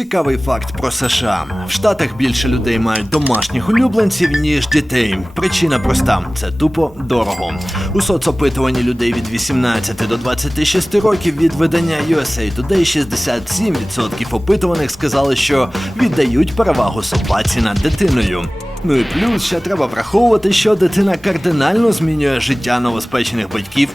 Цікавий факт про США. В Штатах більше людей мають домашніх улюбленців, ніж дітей. Причина проста: це тупо дорого. У соцопитуванні людей від 18 до 26 років від видання USA Today 67% опитуваних сказали, що віддають перевагу собаці над дитиною. Ну і плюс ще треба враховувати, що дитина кардинально змінює життя новоспечених батьків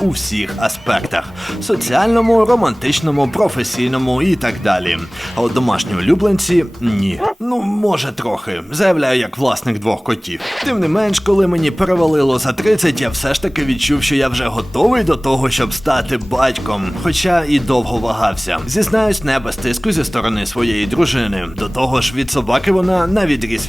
у всіх аспектах: соціальному, романтичному, професійному і так далі. А от домашні улюбленці ні. Ну, може, трохи. Заявляю, як власник двох котів. Тим не менш, коли мені перевалило за 30, я все ж таки відчув, що я вже готовий до того, щоб стати батьком. Хоча і довго вагався. Зізнаюсь, не без тиску зі сторони своєї дружини. До того ж, від собаки вона на відріз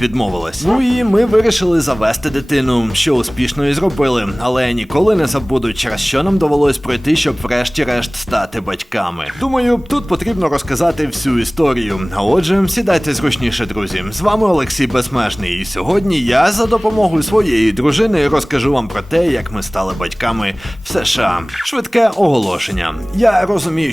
відмовилась. Ну і ми вирішили завести дитину, що успішно і зробили. Але ніколи не забуду, через що нам довелось пройти, щоб врешті-решт стати батьками. Думаю, тут потрібно розказати всю історію. А отже, сідайте зручніше, друзі. З вами Олексій Безмежний. І сьогодні я за допомогою своєї дружини розкажу вам про те, як ми стали батьками в США. Швидке оголошення. Я розумію,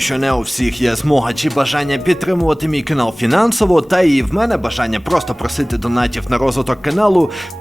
що не у всіх є змога чи бажання підтримувати мій канал фінансово, та і в мене бажання просто просити донатів на розвиток каналу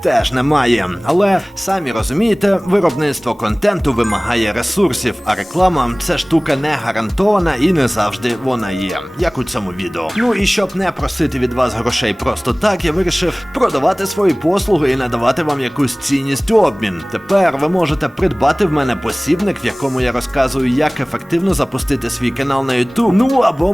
теж немає. Але самі розумієте, виробництво контенту вимагає ресурсів, а реклама це штука не гарантована і не завжди вона є, як у цьому відео. Ну і щоб не просити від вас грошей просто так, я вирішив продавати свої послуги і надавати вам якусь цінність у обмін. Тепер ви можете придбати в мене посібник, в якому я розказую, як ефективно запустити свій канал на YouTube. Ну або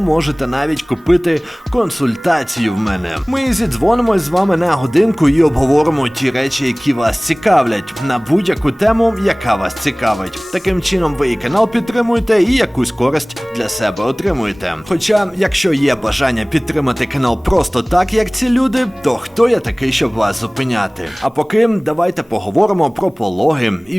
можете навіть купити консультацію в мене. Ми зідзвонимось з вами на годинку і обговоримо ті речі, які вас цікавлять, на будь-яку тему, яка вас цікавить. Таким чином, ви і канал підтримуєте, і якусь користь для себе отримуєте. Хоча, якщо є бажання підтримати канал просто так, як ці люди, то хто я такий, щоб вас зупиняти? А поки давайте поговоримо про пологи і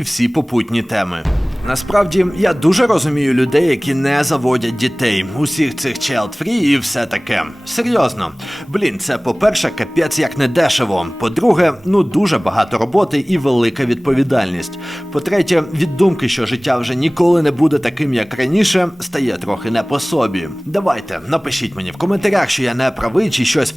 всі попутні теми. Насправді я дуже розумію людей, які не заводять дітей, усіх цих child free і все таке. Серйозно, блін, це по-перше, капець як не дешево. По-друге, ну дуже багато роботи і велика відповідальність. По-третє, від думки, що життя вже ніколи не буде таким, як раніше, стає трохи не по собі. Давайте, напишіть мені в коментарях, що я не правий чи щось в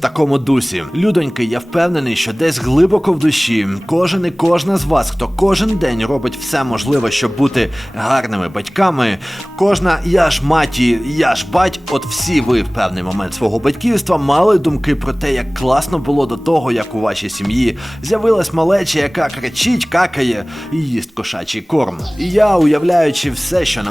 такому дусі. Людоньки, я впевнений, що десь глибоко в душі, кожен і кожна з вас, хто кожен день робить все можливе, щоб бути гарними батьками. Кожна я ж маті, я ж бать, от всі ви в певний момент свого батьківства мали думки про те, як класно було до того, як у вашій сім'ї з'явилась малеча, яка кричить, какає і їсть кошачий корм. І я, уявляючи все, що на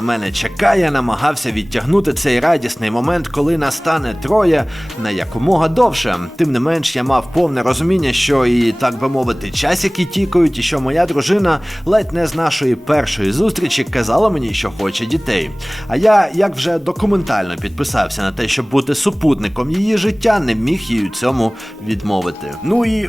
мене чекає, намагався відтягнути цей радісний момент, коли настане троє на якомога довше. Тим не менш, я мав повне розуміння, що і так би мовити, часики тікають, і що моя дружина ледь не з нашої першої зустрічі казала мені, що хоче дітей. А я, як вже документально підписався на те, щоб бути супутником її життя, не міг їй у цьому відмовити. Ну і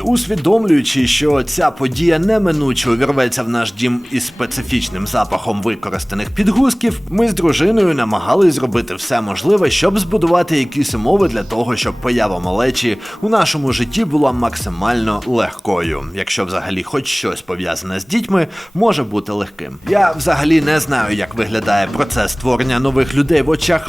усвідомлюючи, що ця подія неминуче увірветься в наш дім із специфічним запахом використаних підгузків, ми з дружиною намагались зробити все можливе, щоб збудувати якісь умови для того, щоб поява малечі у нашому житті була максимально легкою, якщо взагалі хоч щось пов'язане з дітьми може бути легким. Я взагалі не знаю, як виглядає процес створення нових людей в очах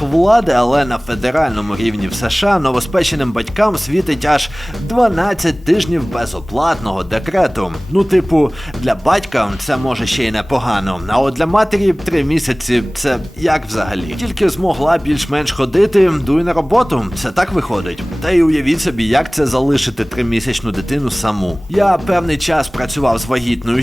влади, але на федеральному рівні в США новоспеченим батькам світить аж 12 тижнів безоплатного декрету. Ну, типу, для батька це може ще й непогано. А от для матері 3 місяці це як взагалі? Тільки змогла більш-менш ходити, дуй на роботу. Це так виходить. Та й уявіть собі, як це залишити тримісячну дитину саму. Я певний час працював з вагітною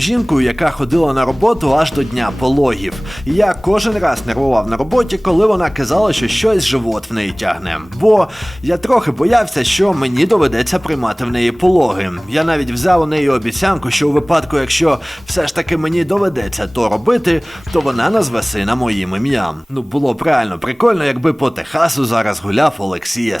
жінкою, яка ходила на роботу аж до дня пологів. І я кожен раз нервував на роботі, коли вона казала, що щось живот в неї тягне. Бо я трохи боявся, що мені доведеться приймати в неї пологи. Я навіть взяв у неї обіцянку, що у випадку, якщо все ж таки мені доведеться то робити, то вона назве сина моїм ім'ям. Ну було б реально прикольно, якби по Техасу зараз гуляв Олексія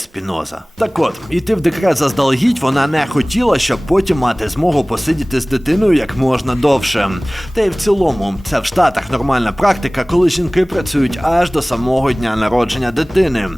Спіноза. Так от, іти в декрет заздалегідь вона не хотіла, щоб потім мати змогу посидіти з дитиною як можна довше. Та й в цілому, це в Штатах нормально нормальна практика, коли жінки працюють аж до самого дня народження дитини.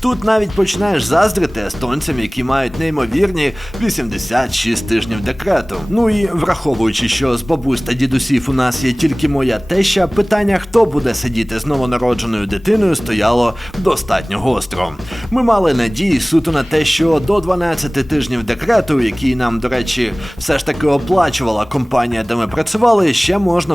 Тут навіть починаєш заздрити естонцям, які мають неймовірні 86 тижнів декрету. Ну і враховуючи, що з бабусь та дідусів у нас є тільки моя теща, питання, хто буде сидіти з новонародженою дитиною, стояло достатньо гостро. Ми мали надії суто на те, що до 12 тижнів декрету, який нам, до речі, все ж таки оплачувала компанія, де ми працювали, ще можна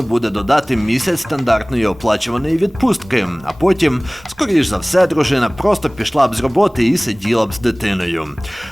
буде додати місяць стандартної оплачуваної відпустки. А потім, скоріш за все, дружина просто пішла б з роботи і сиділа б з дитиною.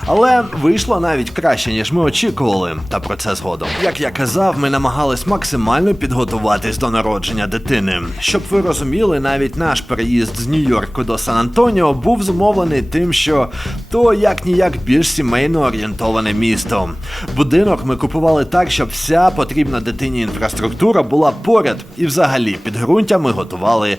Але вийшло навіть краще, ніж ми очікували, та про це згодом. Як я казав, ми намагались максимально підготуватись до народження дитини. Щоб ви розуміли, навіть наш переїзд з Нью-Йорку до Сан-Антоніо був зумовлений тим, що то як ніяк більш сімейно орієнтоване місто. Будинок ми купували так, щоб вся потрібна дитині інфраструктура була поряд, і взагалі підґрунтя ми готували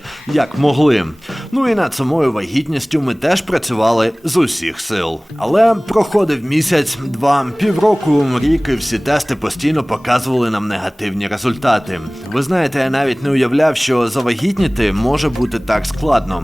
як могли. Ну і над самою вагітністю ми теж працювали з усіх сил. Але проходив місяць, два, півроку, рік, і всі тести постійно показували нам негативні результати. Ви знаєте, я навіть не уявляв, що завагітніти може бути так складно.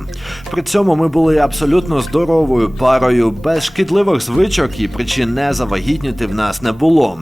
При цьому ми були абсолютно здоровою парою, без шкідливих звичок і причин не завагітніти в нас не було.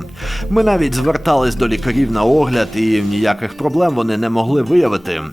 Ми навіть звертались до лікарів на огляд, і ніяких проблем вони не могли виявити.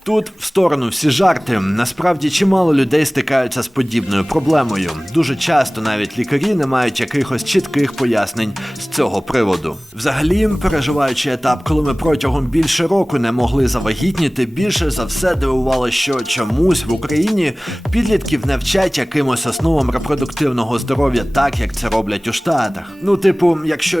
Тут в сторону всі жарти. Насправді чимало людей стикаються з подібною проблемою. Дуже часто навіть лікарі не мають якихось чітких пояснень з цього приводу. Взагалі, переживаючи етап, коли ми протягом більше року не могли завагітніти, більше за все дивувало, що чомусь в Україні підлітків не вчать якимось основам репродуктивного здоров'я, так як це роблять у Штатах. Ну, типу, якщо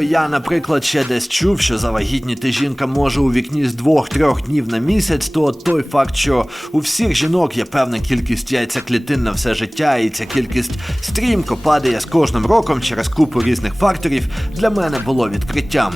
я, наприклад, ще десь чув, що завагітніти жінка може у вікні з двох-трьох днів на місяць, то той факт, що у всіх жінок є певна кількість яйцеклітин на все життя, і ця кількість стрімко падає з кожним роком через купу різних факторів, для мене було відкриттям.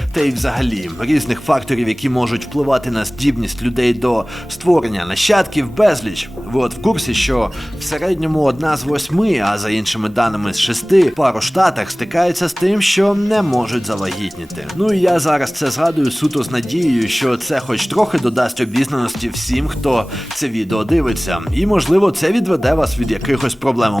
Та й взагалі різних факторів, які можуть впливати на здібність людей до створення нащадків, безліч. Ви от в курсі, що в середньому одна з восьми, а за іншими даними з шести, пар у штатах стикається з тим, що не можуть завагітніти. Ну і я зараз це згадую суто з надією, що це хоч трохи додасть обізнаності всім, хто це відео дивиться, і можливо це відведе вас від якихось проблем у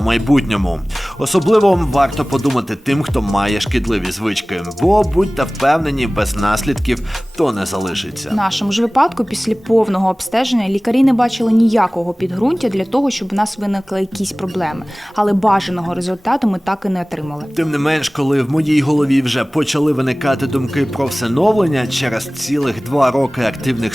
майбутньому. Особливо варто подумати тим, хто має шкідливі звички, бо будьте впевнені, без наслідків то не залишиться. В нашому ж випадку, після повного обстеження, лікарі не бачили ніякого підґрунтя для того, щоб у нас виникли якісь проблеми. Але бажаного результату ми так і не отримали. Тим не менш, коли в моїй голові вже почали виникати думки про всиновлення, через цілих два роки активних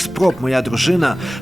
спроб моя дружина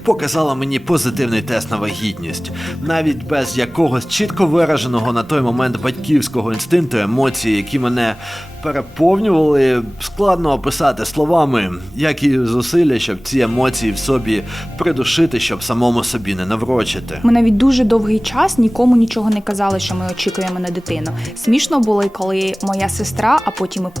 показала мені позитивний тест на вагітність, навіть без якогось чітко вираженого на той момент батьківського інстинкту емоції, які мене переповнювали, складно описати словами, як і зусилля, щоб ці емоції в собі придушити, щоб самому собі не наврочити. Ми навіть дуже довгий час нікому нічого не казали, що ми очікуємо на дитину. Смішно було, коли моя сестра, а потім і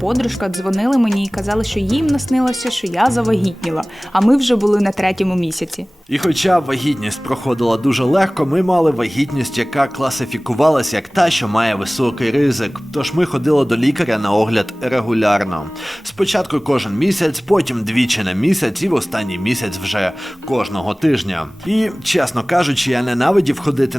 подружка дзвонили мені і казали, що їм наснилося, що я завагітніла, а ми вже були на третьому місяці. І хоча вагітність проходила дуже легко, ми мали вагітність, яка класифікувалася як та, що має високий ризик. Тож ми ходили до лікаря на огляд регулярно. Спочатку кожен місяць, потім двічі на місяць, і в останній місяць вже кожного тижня. І чесно кажучи, я ненавидів ходити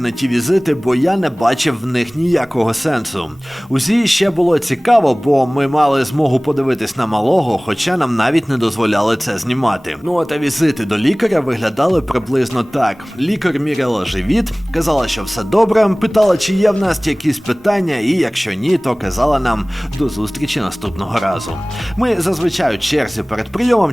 на ті візити, бо я не бачив в них ніякого сенсу. УЗІ ще було цікаво, бо ми мали змогу подивитись на малого, хоча нам навіть не дозволяли це знімати. Ну а та візити до лікаря виглядали приблизно так: лікар міряла живіт, казала, що все добре, питала, чи є в нас якісь питання, і якщо ні, то казала нам до зустрічі наступного разу. Ми зазвичай у черзі перед прийомом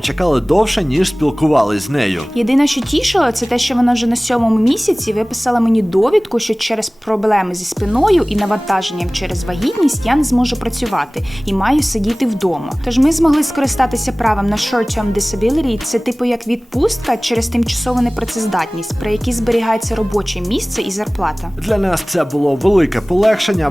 чекали довше, ніж спілкувались з нею. Єдине, що тішило, це те, що вона вже на сьомому місяці виписала мені довідку, що через проблеми зі спиною і навантаженням через вагітність я не зможу працювати і маю сидіти вдома. Тож ми змогли скористатися правом на short-term disability, це типу як відпустка через тимчасову непрацездатність, при якій зберігається робоче місце і зарплата. Для нас це було велике полегшення,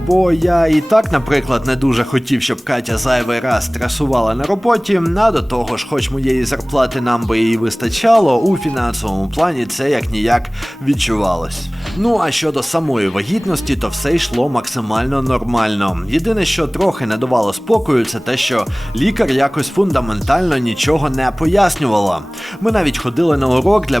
бо я і так, наприклад, не дуже хотів, щоб Катя зайвий раз стресувала на роботі. А до того ж, хоч моєї зарплати нам би і вистачало, у фінансовому плані це як ніяк відчувалось. Ну а щодо самої вагітності, то все йшло максимально нормально. Єдине, що трохи не давало спокою, це те, що лікар якось фундаментально нічого не пояснювала. Ми навіть ходили на урок для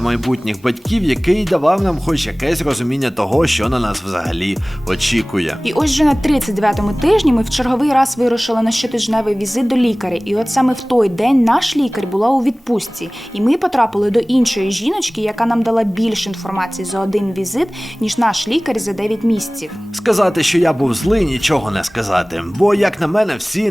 майбутніх батьків, який давав нам хоч якесь розуміння того, що на нас взагалі очікує. І ось вже на 39-му тижні ми в черговий раз вирушили на щотижневий візит до лікаря. І от саме в той день наш лікар була у відпустці, і ми потрапили до іншої жіночки, яка нам дала більше інформації за один візит, ніж наш лікар за 9 місяців. Сказати, що я був злий, нічого не сказати. Бо, як на мене, всі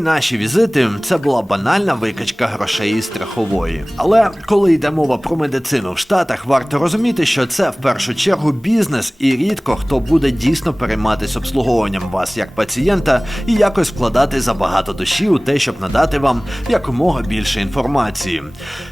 наші візити це була банальна викачка грошей із страхової. Але коли йде мова про медицину в Штатах, варто розуміти, що це в першу чергу бізнес, і рідко хто буде дійсно перейматися обслуговуванням вас як пацієнта і якось вкладати забагато душі у те, щоб надати вам якомога більше інформації.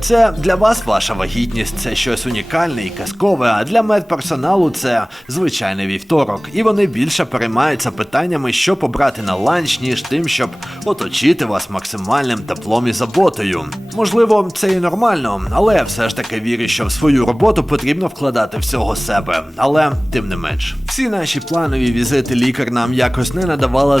Це для вас ваша вагітність, це щось унікальне і казкове, а для медперсоналу це звичайний вівторок, і вони більше переймаються питаннями, що побрати на ланч, ніж тим, щоб оточити вас максимальним теплом і заботою. Можливо, це і нормально, але я все ж таки вірю, що в свою роботу потрібно вкладати всього себе. Але тим не менш, всі наші планові візити лікар нам якось не надавала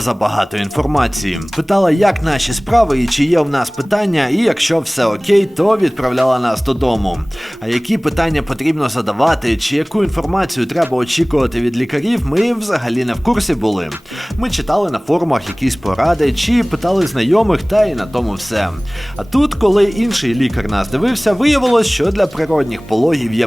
забагато інформації. Питала, як наші справи і чи є в нас питання, і якщо все окей, то відправляла нас додому. А які питання потрібно задавати, чи яку інформацію треба очікувати від лікарів, ми взагалі не в курсі були. Ми читали на форумах якісь поради, чи питали знайомих, та і на тому все. А тут, коли інший лікар нас дивився, виявилось, що для природних пологів є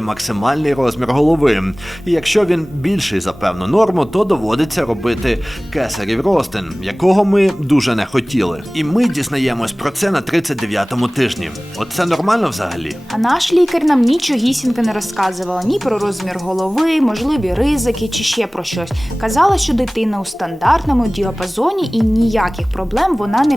максимальний розмір голови. І якщо він більший за певну норму, то доводиться робити кесарів ростин, якого ми дуже не хотіли. І ми дізнаємось про це на 39-му тижні. Оце нормально взагалі. А наш лікар нам нічогісінько не розказувала ні про розмір голови, можливі ризики чи ще про щось. Казала, що дитина у стандартному діапазоні і ніяких проблем вона не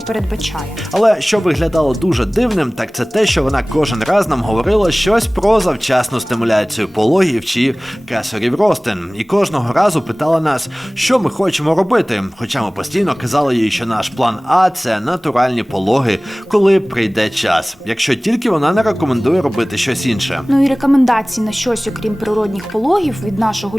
передбачає. Але що виглядало дуже дивним, так це те, що вона кожен раз нам говорила щось про завчасну стимуляцію пологів чи кесарів ростин, і кожного разу питала нас, що ми хочемо робити. Хоча ми постійно казали їй, що наш план А це натуральні пологи, коли прийде час, якщо тільки вона не рекомендує робити щось інше. Ну і рекомендацій на щось, окрім природних пологів, від нашого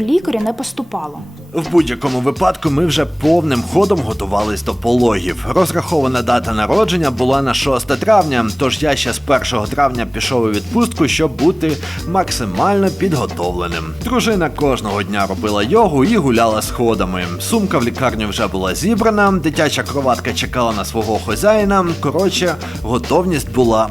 лікаря не поступало. В будь-якому випадку ми вже повним ходом готувались до пологів. Розрахована дата народження була на 6 травня, тож я ще з 1 травня пішов у відпустку, щоб бути максимально підготовленим. Дружина кожного дня робила йогу і гуляла сходами. Сумка в лікарню вже була зібрана, дитяча кроватка чекала на свого хазяїна. Коротше, готовність була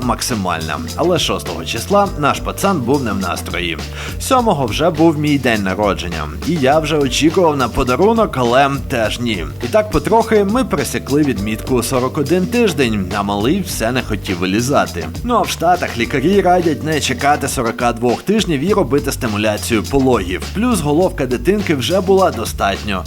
максимальна. Але 6 числа наш пацан був не в настрої. 7-го вже був мій день народження, і я вже очікував на подарунок, але теж ні. І так потрохи ми присікли відмітку 41 тиждень, а малий все не хотів вилізати. Ну а в Штатах лікарі радять не чекати 42 тижнів і робити стимуляцію пологів. Плюс головка дитинки вже була достатньо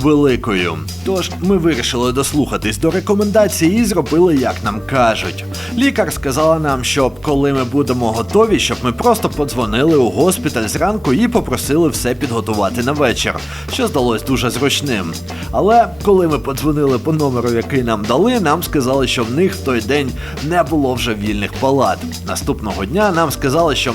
великою. Тож ми вирішили дослухатись до рекомендацій і зробили, як нам кажуть. Лікар сказала нам, щоб коли ми будемо готові, щоб ми просто подзвонили у госпіталь зранку і попросили все підготувати на вечір, що здалось дуже зручним. Але коли ми подзвонили по номеру, який нам дали, нам сказали, що в них в той день не було вже вільних палат. Наступного дня нам сказали, що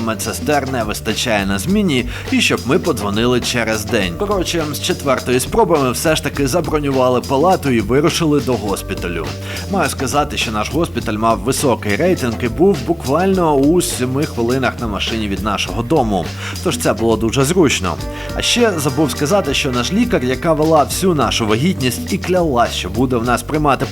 медсестер не вистачає на зміні, і щоб ми подзвонили через день. Коротше, з четвертої спроби ми все ж таки забронювали палату і вирушили до госпіталю. Маю сказати, що наш госпіталь мав високий рейтинг і був буквально у 7 хвилинах на машині від нашого дому. Тож це було дуже зручно. А ще забув сказати, що наш лікар, яка вела всю нашу вагітність і клялась, що буде в нас приймати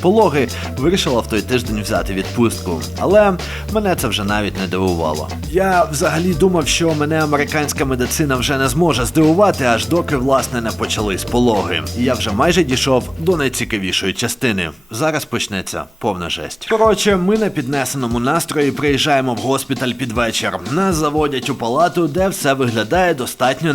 пологи, вирішила в той тиждень взяти відпустку. Але мене це вже навіть не дивувало. Я взагалі думав, що мене американська медицина вже не зможе здивувати, аж доки власне не почались пологи. І я вже майже дійшов до найцікавішої частини. Зараз почнеться повна жесть. Коротше, ми на піднесеному настрої приїжджаємо в госпіталь під вечір. Нас заводять у палату, де все виглядає достатньо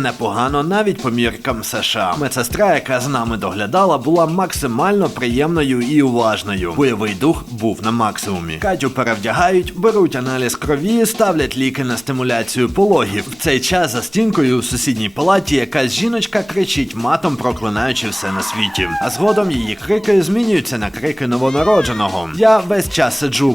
непогано, навіть по міркам США. Медсестра, яка з нами доглядала, була максимально приємною і уважною. Бойовий дух був на максимумі. Катю перевдягають, беруть аналіз крові, ставлять ліки на стимуляцію пологів. В цей час за стінкою у сусідній палаті якась жіночка кричить матом, проклинаючи все на світі. А згодом її крики змінюються на крики новонародженого. Я весь час сиджу у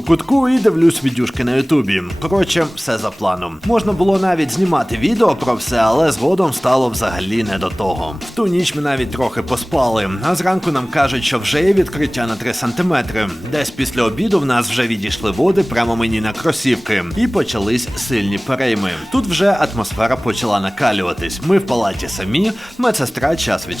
кутку і дивлюсь відюшки на Ютубі. Коротше, все за планом. Можна було навіть знімати відео про все, але згодом стало взагалі не до того. В ту ніч ми навіть трохи поспали, а зранку нам кажуть, що вже є відкриття на 3 сантиметри. Десь після обіду в нас вже відійшли води прямо мені на кросівки, і почались сильні перейми. Тут вже атмосфера почала накалюватись. Ми в палаті самі, медсестра час від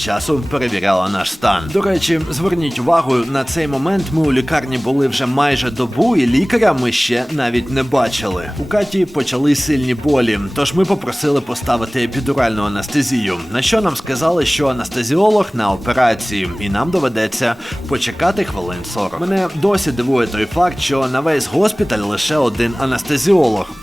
часу перевіряла наш стан. До речі, зверніть увагу, на цей момент ми у лікарні були вже майже добу, і лікаря ми ще навіть не бачили. У Каті почали сильні болі, тож ми попросили поставити епідуральну анестезію. На що нам сказали, що анестезіолог на операції, і нам доведеться почекати хвилин 40. Мене досі дивує той факт, що на весь госпіталь лише один анестезіолог.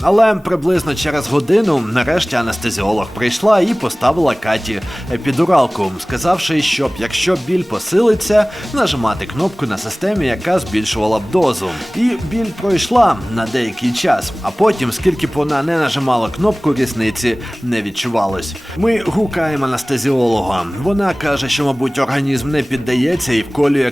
Але приблизно через годину нарешті анестезіолог прийшла і поставила Каті епідуралку, сказавши, щоб якщо біль посилиться, нажимати кнопку на системі, яка збільшувала б дозу. І біль пройшла на деякий час, а потім, скільки б вона не нажимала кнопку, різниці не відчувалось. Ми гукаємо анестезіолога. Вона каже, що, мабуть, організм не піддається і вколює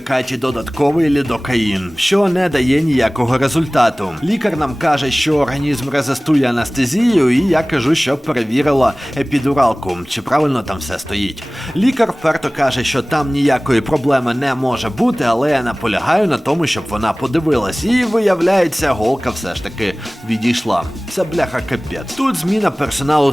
Каті додатковий лідокаїн, що не дає ніякого результату. Лікар нам каже, що організм резистує анестезію, і я кажу, що перевірила епідуралку, чи правильно там все стоїть. Лікар вперто каже, що там ніякої проблеми не може бути, але я наполягаю на тому, щоб вона подивилась. І виявляється, голка все ж таки відійшла. Це бляха капець. Тут зміна персоналу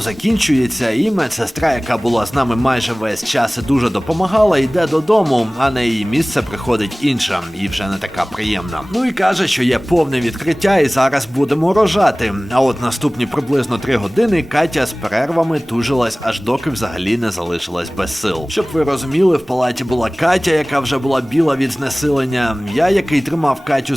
закінчується, і медсестра, яка була з нами майже весь час дуже допомагала, йде додому, а на її місце приходить інша, і вже не така приємна. Ну і каже, що є повне відкриття, і зараз будемо рожати. А от наступні приблизно три години Катя з перервами тужилась, аж доки взагалі не залишилась без сил. Щоб ви розуміли, в палаті була Катя, яка вже була біла від знесилення. Я, який тримав Катю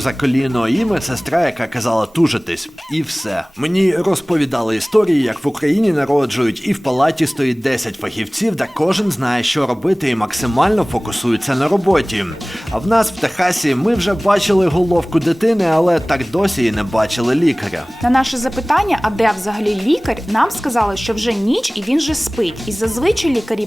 за коліно, і медсестра, яка казала тужитись. І все. Мені розповідали історії, як в Україні народжують, і в палаті стоїть 10 фахівців, де кожен знає, що робити, і максимально фокусується на роботі. А в нас в Техасі ми вже бачили головку дитини, але так досі і не бачили лікаря. На наше запитання, а де взагалі лікар, нам сказали, що вже ніч і він же спить. І зазвичай лікарі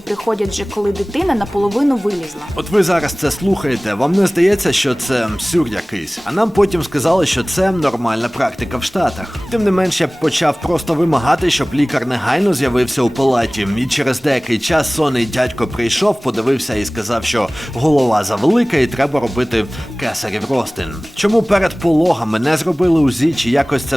приходять вже коли дитина наполовину вилізла. От ви зараз це слухаєте, вам не здається, що це сюр якийсь, а нам потім сказали, що це нормальна практика в Штатах. Тим не менш, я почав просто вимагати, щоб лікар негайно з'явився у палаті. І через деякий час сонний дядько прийшов, подивився і сказав, що голова завелика і треба робити кесарів ростин. Чому перед пологами не зробили УЗІ чи якось це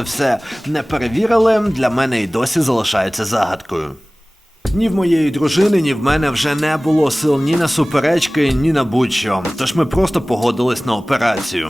все не перевірили, для мене і досі залишається загадкою. Ні в моєї дружини, ні в мене вже не було сил ні на суперечки, ні на будь-що. Тож ми просто погодились на операцію.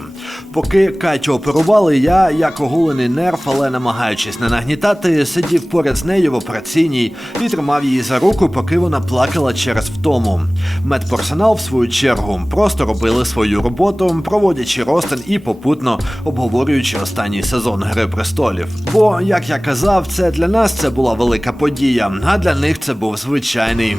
Поки Катю оперували, я, як оголений нерв, але намагаючись не нагнітати, сидів поряд з нею в операційній і тримав її за руку, поки вона плакала через втому. Медперсонал, в свою чергу, просто робили свою роботу, проводячи розтин і попутно обговорюючи останній сезон Гри престолів. Бо, як я казав, це для нас це була велика подія, а для них це був звичайний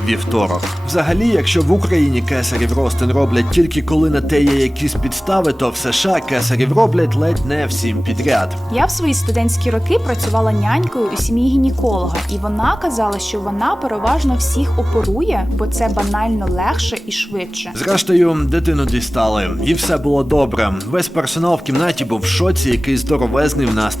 вівторок. Взагалі, якщо в Україні кесарів ростин роблять тільки коли на те є якісь підстави, то в США кесарів роблять ледь не всім підряд. Я в свої студентські роки працювала нянькою у сім'ї гінеколога, і вона казала, що вона переважно всіх оперує, бо це банально легше і швидше. Зрештою, дитину дістали, і все було добре. Весь персонал в кімнаті був в шоці, який здоровезний в нас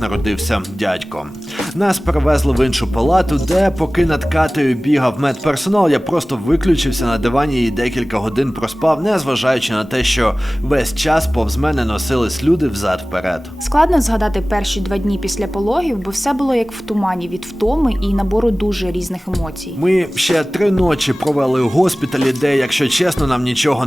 народився дядько. Нас перевезли в іншу палату, де, поки над катою бігав медперсонал, я просто виключився на дивані і декілька годин проспав, не зважаючи на те, що весь час повз мене носились люди взад вперед. Складно згадати перші два дні після пологів, бо все було як в тумані від втоми і набору дуже різних емоцій. Ми ще три ночі провели у госпіталі, де, якщо чесно, нам нічого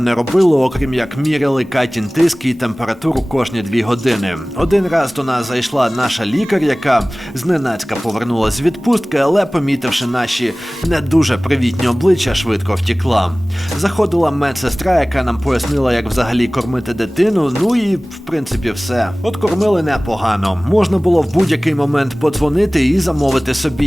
не робили, окрім як міряли Катін тиск і температуру кожні дві години. Один раз до нас зайшла наша лікар, яка зненацька повернулася з відпустки, але помітивши наші Не дуже привітні обличчя швидко втікла. Заходила медсестра, яка нам пояснила, як взагалі кормити дитину. Ну і в принципі все. От кормили непогано. Можна було в будь-який момент подзвонити і замовити собі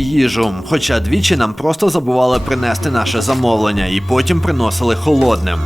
їжу. Хоча двічі нам просто забували принести наше замовлення і потім приносили холодним.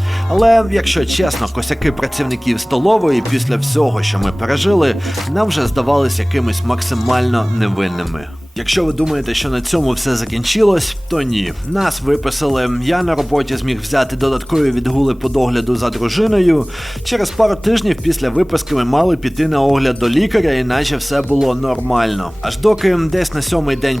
Але якщо чесно, косяки працівників столової після всього, що ми пережили, нам вже здавались якимись максимально невинними. Якщо ви думаєте, що на цьому все закінчилось, то ні. Нас виписали. Я на роботі зміг взяти додаткові відгули по догляду за дружиною. Через пару тижнів після виписки ми мали піти на огляд до лікаря, іначе все було нормально. Аж доки десь на сьомий день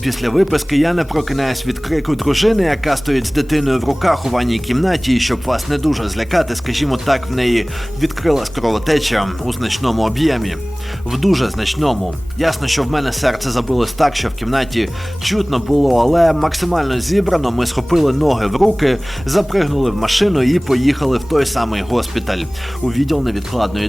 після виписки я не прокинаюсь від крику дружини, яка стоїть з дитиною в руках у ванній кімнаті, і щоб вас не дуже злякати, скажімо так, в неї відкрилась кровотеча у значному об'ємі. В дуже значному. Ясно, що в мене серце забилось так, що в кімнаті чутно було, але максимально зібрано ми схопили ноги в руки, запригнули в машину і поїхали в той самий госпіталь у відділ невідкладної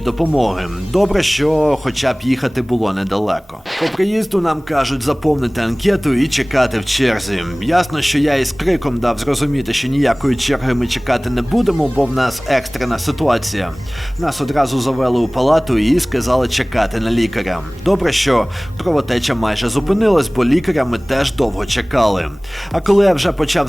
допомоги. Добре, що хоча б їхати було недалеко. По приїзду нам кажуть заповнити анкету і чекати в черзі. Ясно, що я із криком дав зрозуміти, що ніякої черги ми чекати не будемо, бо в нас екстрена ситуація. Нас одразу завели у палату і сказали чекати на лікаря. Добре, що кровотеча майже зупинилась, бо лікаря ми теж довго чекали. А коли я вже почав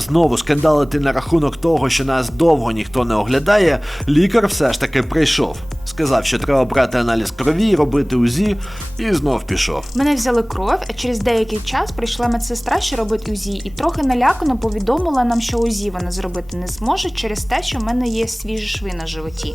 знову скандалити на рахунок того, що нас довго ніхто не оглядає, лікар все ж таки прийшов. Сказав, що треба брати аналіз крові, робити УЗІ, і знов пішов. Мене взяли кров, а через деякий час прийшла медсестра, що робить УЗІ, і трохи налякано повідомила нам, що УЗІ вона зробити не зможе через те, що в мене є свіжі шви на животі.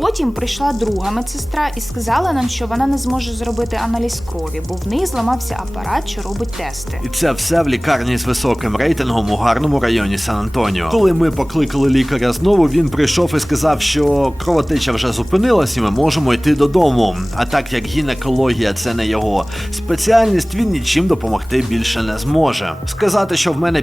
Потім прийшла друга медсестра і сказала нам, що вона не зможе зробити аналіз крові, бо в неї зламався апарат, що робить тести. І це все в лікарні з високим рейтингом у гарному районі Сан-Антоніо. Коли ми покликали лікаря знову, він прийшов і сказав, що кровотеча вже зупинилась і ми можемо йти додому. А так як гінекологія це не його спеціальність, він нічим допомогти більше не зможе. Сказати, що в мене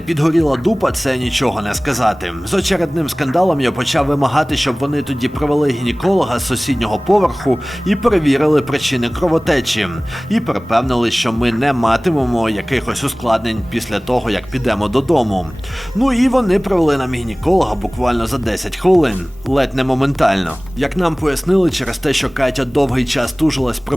підгоріла дупа, це нічого не сказати. З очередним скандалом я почав вимагати, щоб вони тоді привели гінеколога з сусіднього поверху і перевірили причини кровотечі. І перепевнили, що ми не матимемо якихось ускладнень після того, як підемо додому. Ну і вони привели нам гінеколога буквально за 10 хвилин, ледь не моментально. Як нам пояснили, через те, що Катя довгий час тужилась при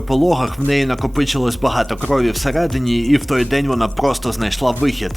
пологах, в неї накопичилось багато крові всередині, і в той день вона просто знайшла вихід.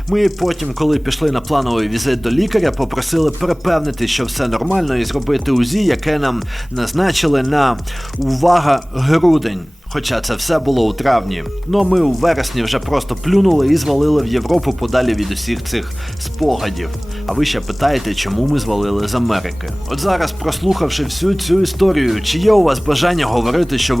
Ми потім, коли пішли на плановий візит до лікаря, попросили перепевнити, що все нормально, і зробити УЗІ, яке нам назначили на увага грудень. Хоча це все було у травні. Ну ми у вересні вже просто плюнули і звалили в Європу подалі від усіх цих спогадів. А ви ще питаєте, чому ми звалили з Америки? От зараз, прослухавши всю цю історію, чи є у вас бажання говорити, що в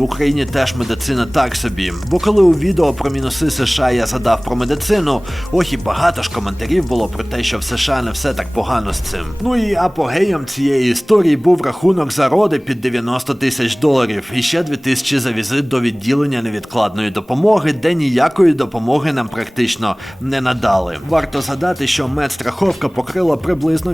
Україні теж медицина так собі? Бо коли у відео про мінуси США я задав про медицину, ох і багато ж коментарів було про те, що в США не все так погано з цим. Ну і апогеєм цієї історії був рахунок за роди під 90 тисяч доларів і ще 2000 за візит до відділення невідкладної допомоги, де ніякої допомоги нам практично не надали. Варто згадати, що медстраховка покрила приблизно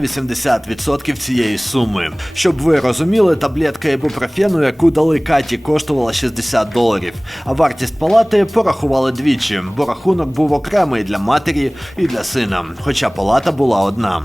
80% цієї суми. Щоб ви розуміли, таблетка ібупрофену, яку дали Каті, коштувала 60 доларів, а вартість палати порахували двічі, бо рахунок був окремий для матері і для сина, хоча палата була одна.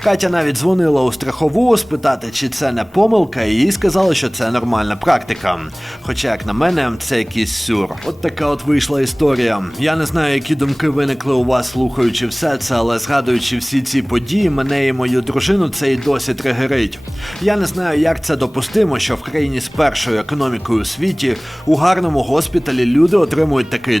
Катя навіть дзвонила у страхову спитати, чи це не помилка, і їй сказали, що це нормальна практика. Хоча, як на мене, це якийсь сюр. От така от вийшла історія. Я не знаю, які думки виникли у вас, слухаючи все це, але згадуючи всі ці події, мене і мою дружину це і досі тригерить. Я не знаю, як це допустимо, що в країні з першою економікою у світі у гарному госпіталі люди отримують такий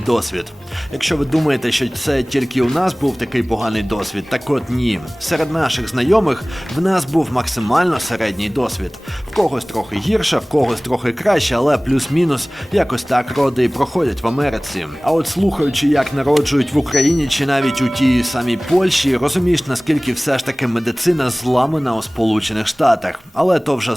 досвід. Якщо ви думаєте, що це тільки у нас був такий поганий досвід, так от ні. Серед наших знайомих в нас був максимально середній досвід. В когось трохи гірше, в когось трохи краще, але плюс-мінус якось так роди і проходять в Америці. А от слухаючи, як народжують в Україні чи навіть у тій самій Польщі, розумієш, наскільки все ж таки медицина зламана у Сполучених Штатах. Але то вже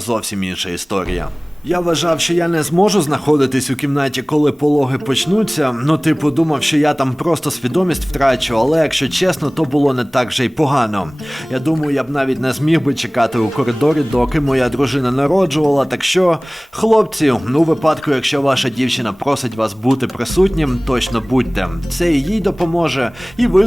зовсім інша історія. Я вважав, що я не зможу знаходитись у кімнаті, коли пологи почнуться. Ну, типу, думав, що я там просто свідомість втрачу, але якщо чесно, то було не так вже й погано. Я думаю, я б навіть не зміг би чекати у коридорі, доки моя дружина народжувала. Так що, хлопці, ну, випадку, якщо ваша дівчина просить вас бути присутнім, точно будьте. Це і їй допоможе, і ви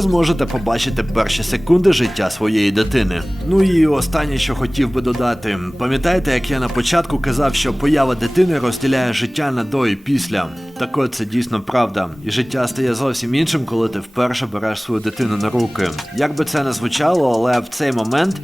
зможете побачити перші секунди життя своєї дитини. Ну і останнє, що хотів би додати. Пам'ятаєте, як я на початку казав, що поява дитини розділяє життя на до і після. Так от це дійсно правда. І життя стає зовсім іншим, коли ти вперше береш свою дитину на руки. Як би це не звучало, але в цей момент.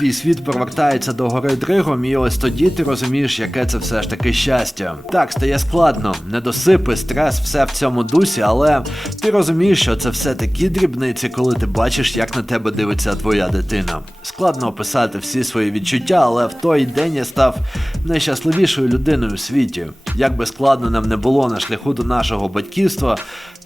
Твій світ повертається до гори Дригом, і ось тоді ти розумієш, яке це все ж таки щастя. Так, стає складно, недосипи, стрес, все в цьому дусі, але ти розумієш, що це все такі дрібниці, коли ти бачиш, як на тебе дивиться твоя дитина. Складно описати всі свої відчуття, але в той день я став найщасливішою людиною у світі. Як би складно нам не було на шляху до нашого батьківства,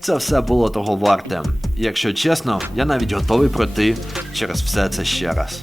це все було того варте. Якщо чесно, я навіть готовий пройти через все це ще раз.